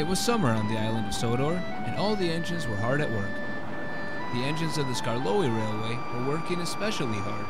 It was summer on the island of Sodor, and all the engines were hard at work. The engines of the Skarloey Railway were working especially hard.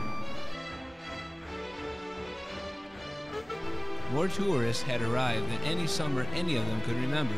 More tourists had arrived than any summer any of them could remember,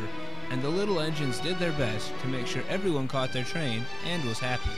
and the little engines did their best to make sure everyone caught their train and was happy.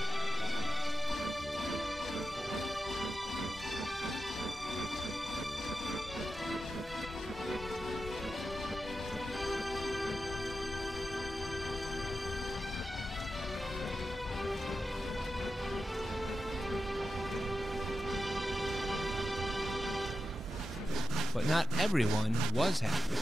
But not everyone was happy.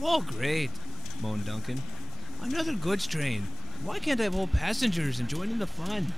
Oh, great, moaned Duncan. Another goods train. Why can't I have passengers and join in the fun?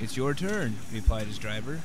It's your turn, replied his driver.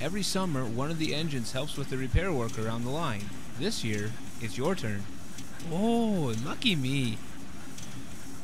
Every summer, one of the engines helps with the repair work around the line. This year, it's your turn. Oh, lucky me.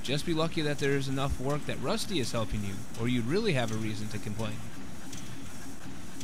Just be lucky that there is enough work that Rusty is helping you, or you'd really have a reason to complain.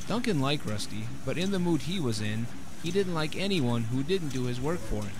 Duncan liked Rusty, but in the mood he was in, he didn't like anyone who didn't do his work for him.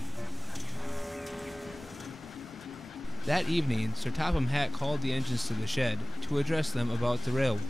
That evening, Sir Topham Hatt called the engines to the shed to address them about the railway.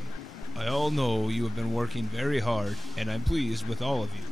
I all know you have been working very hard, and I'm pleased with all of you.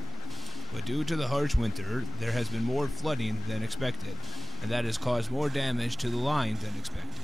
But due to the harsh winter, there has been more flooding than expected, and that has caused more damage to the line than expected.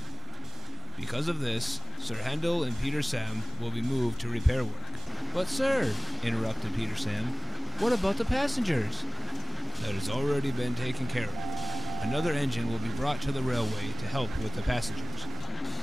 Because of this, Sir Handel and Peter Sam will be moved to repair work. But, sir, interrupted Peter Sam, what about the passengers? That has already been taken care of. Another engine will be brought to the railway to help with the passengers.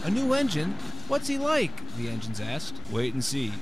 A new engine? What's he like? The engines asked. Wait and see.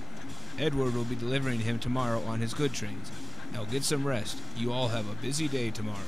Edward will be delivering him tomorrow on his good trains. Now get some rest. You all have a busy day tomorrow.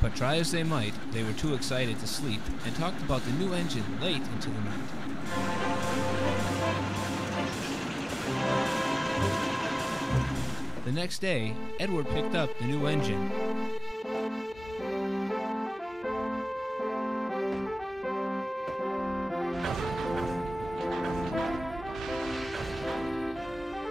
But try as they might, they were too excited to sleep and talked about the new engine late into the night. The next day, Edward picked up the new engine.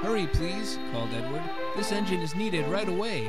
Hurry, please, called Edward. This engine is needed right away.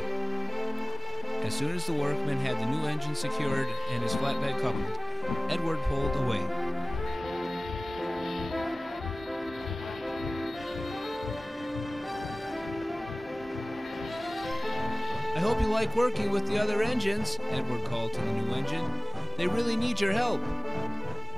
As soon as the workman had the new engine secured and his flatbed coupled, Edward pulled away. Hope you like working with the other engines, Edward called to the new engine. They really need your help.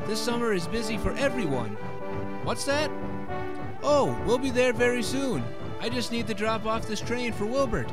This summer is busy for everyone. What's that? Oh, we'll be there very soon. I just need to drop off this train for Wilbert.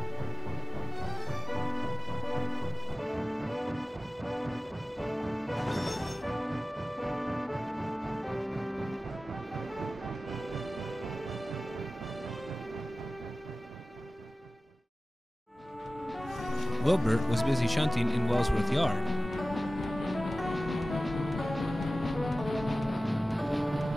Wilbert was busy shunting in Wellsworth Yard.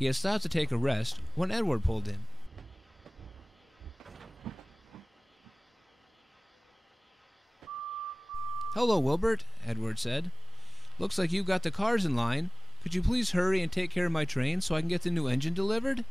He had stopped to take a rest when Edward pulled in. Hello, Wilbert, Edward said. Looks like you've got the cars in line. Could you please hurry and take care of my train so I can get the new engine delivered?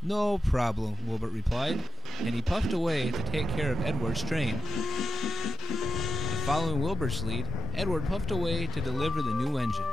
No problem, Wilbert replied, and he puffed away to take care of Edward's train. Following Wilbert's lead, Edward puffed away to deliver the new engine.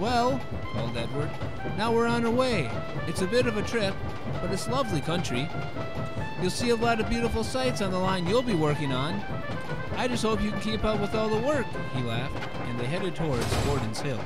Well, called Edward, now we're on our way. It's a bit of a trip, but it's lovely country. You'll see a lot of beautiful sights on the line you'll be working on. I just hope you can keep up with all the work, he laughed, and they headed towards Gordon's Hill.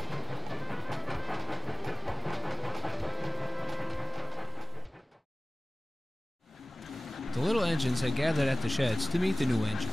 The little engines had gathered at the sheds to meet the new engine.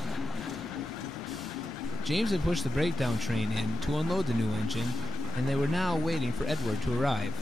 James had pushed the breakdown train in to unload the new engine, and they were now waiting for Edward to arrive.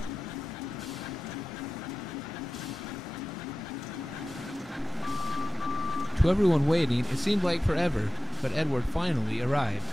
To everyone waiting, it seemed like forever, but Edward finally arrived.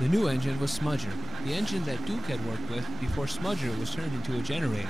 The new engine was Smudger, the engine that Duke had worked with before Smudger was turned into a generator.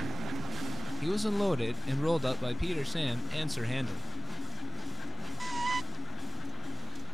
He was unloaded and rolled up by Peter Sam and Sir Handel.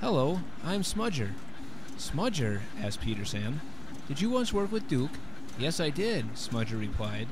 Hello, I'm Smudger. Smudger? asked Peter Sam. Did you once work with Duke? Yes, I did, Smudger replied.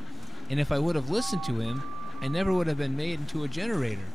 And if I would have listened to him, I never would have been made into a generator.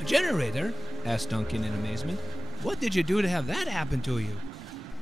A generator? asked Duncan in amazement. What did you do to have that happen to you?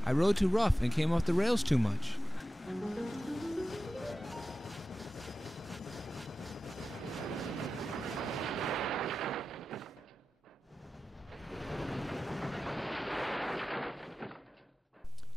I rode too rough and came off the rails too much.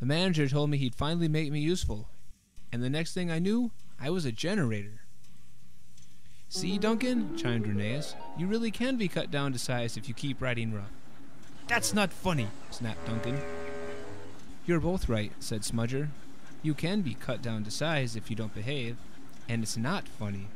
The manager told me he'd finally make me useful, and the next thing I knew, I was a generator. See, Duncan, chimed Rheneas, you really can be cut down to size if you keep riding rough. That's not funny, snapped Duncan. You're both right, said Smudger. You can be cut down to size if you don't behave, and it's not funny.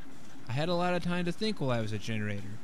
I had a lot of time to think while I was a generator,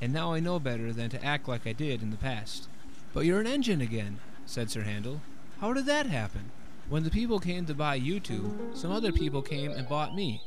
and now I know better than to act like I did in the past. But you're an engine again, said Sir Handel. How did that happen? When the people came to buy you two, some other people came and bought me.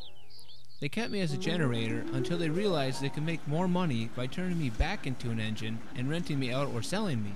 They kept me as a generator until they realized they could make more money by turning me back into an engine and renting me out or selling me.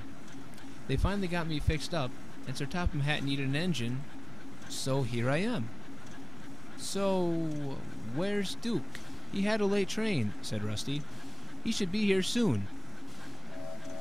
They finally got me fixed up and Sir Topham Hatt needed an engine, so here I am. So, where's Duke? He had a late train, said Rusty. He should be here soon.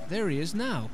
There he is now.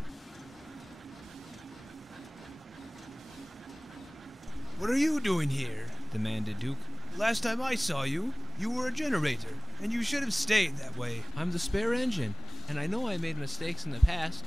What are you doing here? demanded Duke. Last time I saw you, you were a generator, and you should have stayed that way. I'm the spare engine, and I know I made mistakes in the past,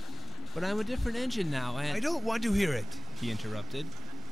but I'm a different engine now, and. I don't want to hear it, he interrupted.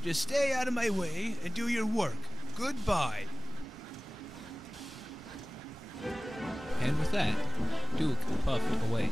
Just stay out of my way and do your work. Goodbye. And with that, Duke puffed away.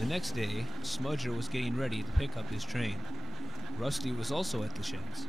The next day, Smudger was getting ready to pick up his train. Rusty was also at the sheds.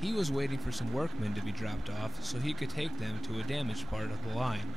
He was waiting for some workmen to be dropped off so he could take them to a damaged part of the line.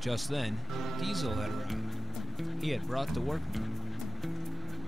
Just then, Diesel had arrived. He had brought the workmen.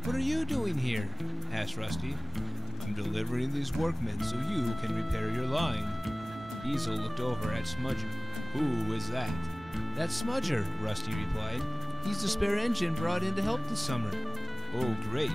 What are you doing here? asked Rusty. I'm delivering these workmen so you can repair your line. Diesel looked over at Smudger. Who is that? That's Smudger, Rusty replied. He's the spare engine brought in to help this summer. Oh, great.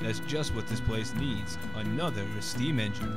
That's just what this place needs another steam engine.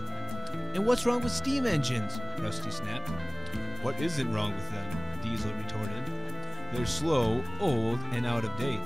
And what's wrong with steam engines? Rusty snapped. What isn't wrong with them? Diesel retorted. They're slow, old, and out of date.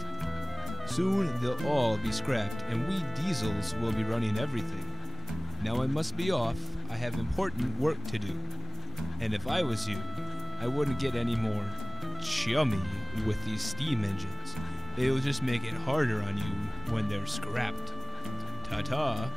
Soon they'll all be scrapped, and we diesels will be running everything. Now I must be off. I have important work to do. And if I was you, I wouldn't get any more chummy with these steam engines. They'll just make it harder on you when they're scrapped. Ta ta.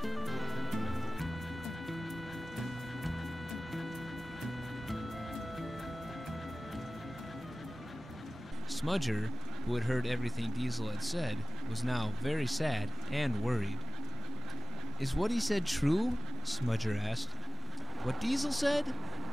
Smudger, who had heard everything Diesel had said, was now very sad and worried. Is what he said true? Smudger asked. What Diesel said?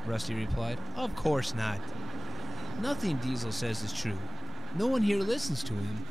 Rusty replied. Of course not. Nothing Diesel says is true. No one here listens to him.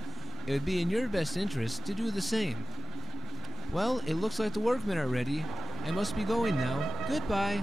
It would be in your best interest to do the same. Well, it looks like the workmen are ready. I must be going now. Goodbye.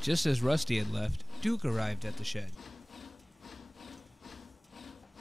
Just as Rusty had left, Duke arrived at the shed.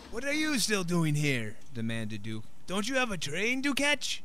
What are you still doing here? demanded Duke. Don't you have a train to catch?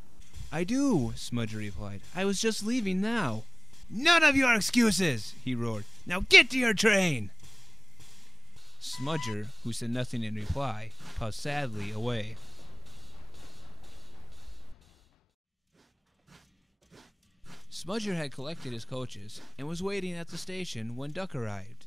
I do, Smudger replied. I was just leaving now. None of your excuses, he roared. Now get to your train. Smudger, who said nothing in reply, puffed sadly away. Smudger had collected his coaches and was waiting at the station when Duck arrived.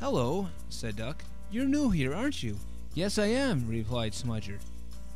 Hello, said Duck. You're new here, aren't you? Yes, I am, replied Smudger.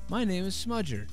My name is Smudger.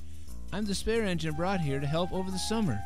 I'm the spare engine brought here to help over the summer.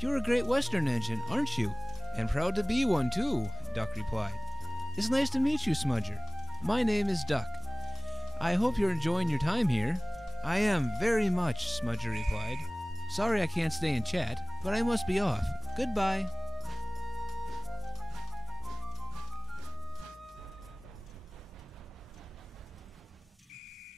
You're a Great Western engine, aren't you? And proud to be one, too, Duck replied. It's nice to meet you, Smudger. My name is Duck. I hope you're enjoying your time here. I am very much, Smudger replied. Sorry I can't stay and chat, but I must be off. Goodbye.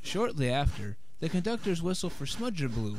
Shortly after, the conductor's whistle for Smudger blew,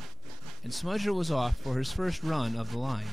and Smudger was off for his first run of the line.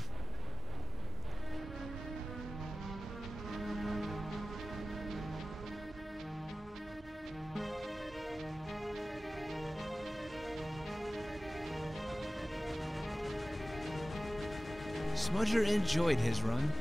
Smudger enjoyed his run.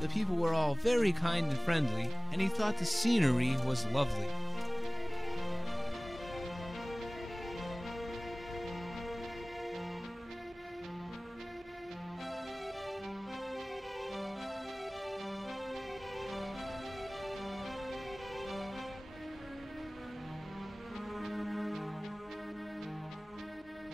The people were all very kind and friendly, and he thought the scenery was lovely.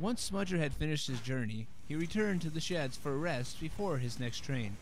Once Smudger had finished his journey, he returned to the sheds for a rest before his next train.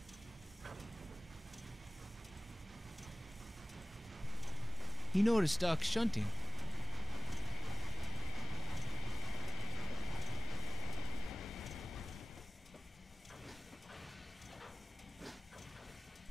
He noticed Duck shunting.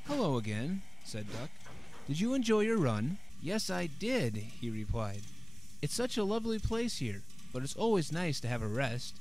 Hello again, said Duck. Did you enjoy your run? Yes, I did, he replied. It's such a lovely place here but it's always nice to have a rest.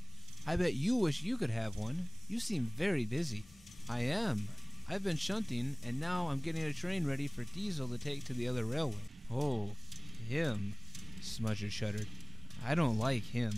I bet you wish you could have one. You seem very busy. I am. I've been shunting, and now I'm getting a train ready for Diesel to take to the other railway. Oh, him, Smudger shuddered. I don't like him.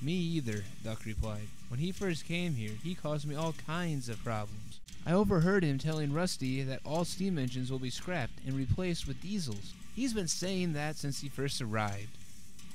Me either, Duck replied. When he first came here, he caused me all kinds of problems. I overheard him telling Rusty that all steam engines will be scrapped and replaced with diesels. He's been saying that since he first arrived.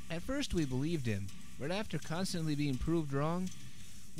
At first we believed him, but after constantly being proved wrong,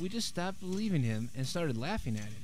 we just stopped believing him and started laughing at him.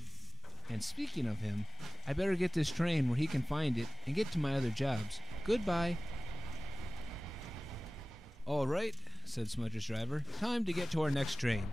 And speaking of him, I better get this train where he can find it and get to my other jobs. Goodbye. All right, said Smudger's driver. Time to get to our next train.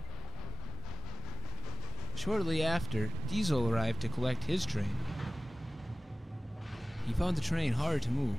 Shortly after, Diesel arrived to collect his train. He found the train hard to move.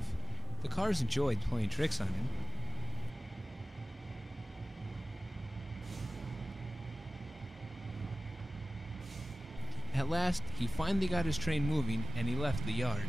The cars enjoyed playing tricks on him. At last, he finally got his train moving and he left the yard.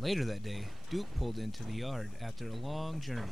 Later that day, Duke pulled into the yard after a long journey.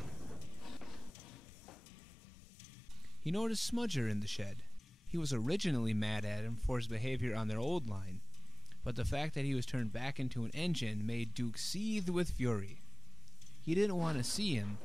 He noticed Smudger in the shed. He was originally mad at him for his behavior on their old line, but the fact that he was turned back into an engine made Duke seethe with fury. He didn't want to see him,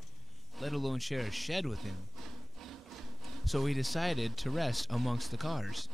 let alone share a shed with him, so he decided to rest amongst the cars.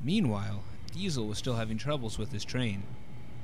Meanwhile, Diesel was still having troubles with his train.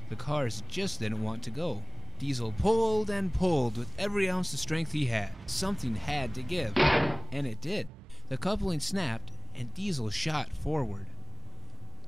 The cars just didn't want to go. Diesel pulled and pulled with every ounce of strength he had. Something had to give, and it did. The coupling snapped, and Diesel shot forward.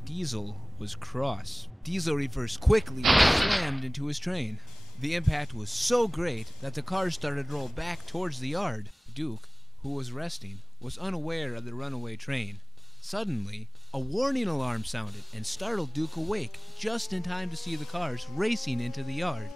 Diesel was cross. Diesel reversed quickly and slammed into his train. The impact was so great that the cars started to roll back towards the yard. Duke, who was resting, was unaware of the runaway train. Suddenly, a warning alarm sounded and startled Duke awake just in time to see the cars racing into the yard.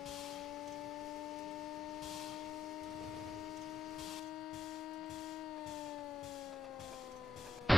The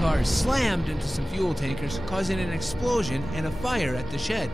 cars slammed into some fuel tankers, causing an explosion and a fire at the shed.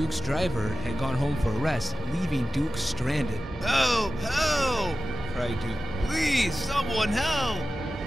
Duke's driver had gone home for a rest, leaving Duke stranded. Help! Help! cried Duke. Please, someone help!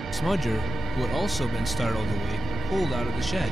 Smudger, who had also been startled awake, pulled out of the shed.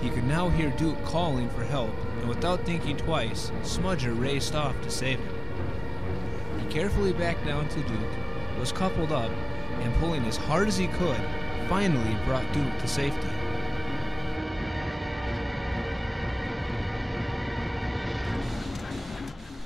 He could now hear Duke calling for help, and without thinking twice, Smudger raced off to save him. He carefully backed down to Duke, was coupled up, and pulling as hard as he could, finally brought Duke to safety.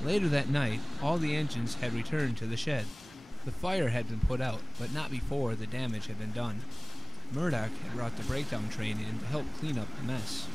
Later that night, all the engines had returned to the shed. The fire had been put out, but not before the damage had been done. Murdoch had brought the breakdown train in to help clean up the mess.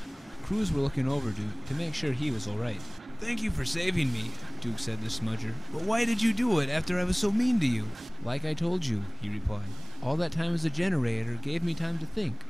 Crews were looking over Duke to make sure he was alright. Thank you for saving me, Duke said to Smudger. But why did you do it after I was so mean to you? Like I told you, he replied. All that time as a generator gave me time to think.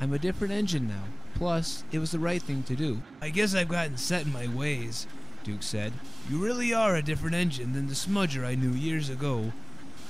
I'm a different engine now. Plus, it was the right thing to do. I guess I've gotten set in my ways, Duke said. You really are a different engine than the smudger I knew years ago.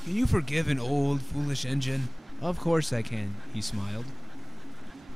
Can you forgive an old, foolish engine? Of course I can, he smiled.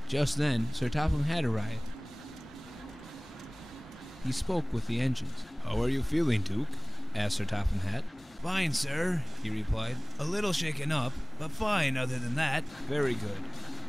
Just then, Sir Topham had arrived. He spoke with the engines. How are you feeling, Duke? asked Sir Topham Hatt. Fine, sir, he replied. A little shaken up, but fine other than that. Very good.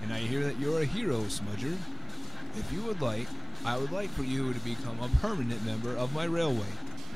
And I hear that you're a hero, Smudger. If you would like, I would like for you to become a permanent member of my railway.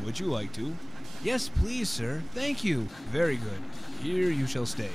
Would you like to? Yes, please, sir. Thank you. Very good. Here you shall stay.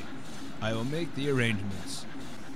I will make the arrangements.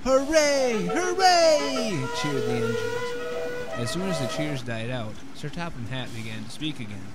Hooray! Hooray! cheered the engines. As soon as the cheers died out, Sir Topham Hatt began to speak again.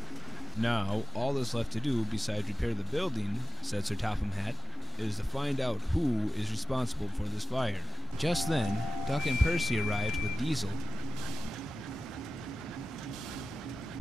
Now, all that's left to do besides repair the building, said Sir Topham Hatt, is to find out who is responsible for this fire. Just then, Duck and Percy arrived with Diesel.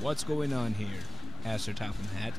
What's going on here? asked Sir Topham Hatt.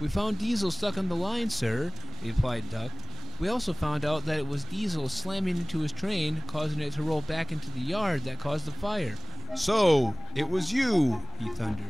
We found Diesel stuck on the line, sir, replied Duck. We also found out that it was Diesel slamming into his train, causing it to roll back into the yard that caused the fire. So, it was you, he thundered.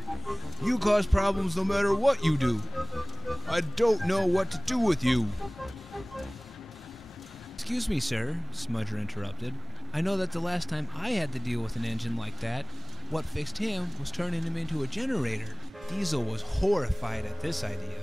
You cause problems no matter what you do. I don't know what to do with you. Excuse me, sir, Smudger interrupted. I know that the last time I had to deal with an engine like that, what fixed him was turning him into a generator. Diesel was horrified at this idea.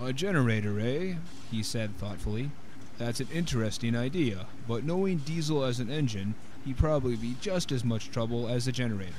A generator, eh? he said thoughtfully. That's an interesting idea, but knowing Diesel as an engine, he'd probably be just as much trouble as a generator.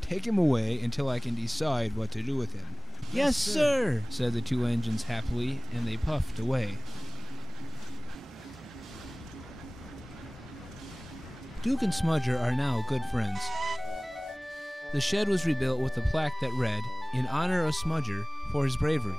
Take him away until I can decide what to do with him. Yes, sir, said the two engines happily, and they puffed away. Duke and Smudger are now good friends. The shed was rebuilt with a plaque that read, In honor of Smudger for his bravery.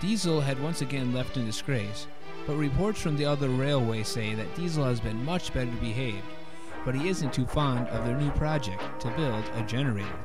Diesel had once again left in disgrace, but reports from the other railway say that Diesel has been much better behaved, but he isn't too fond of their new project to build a generator.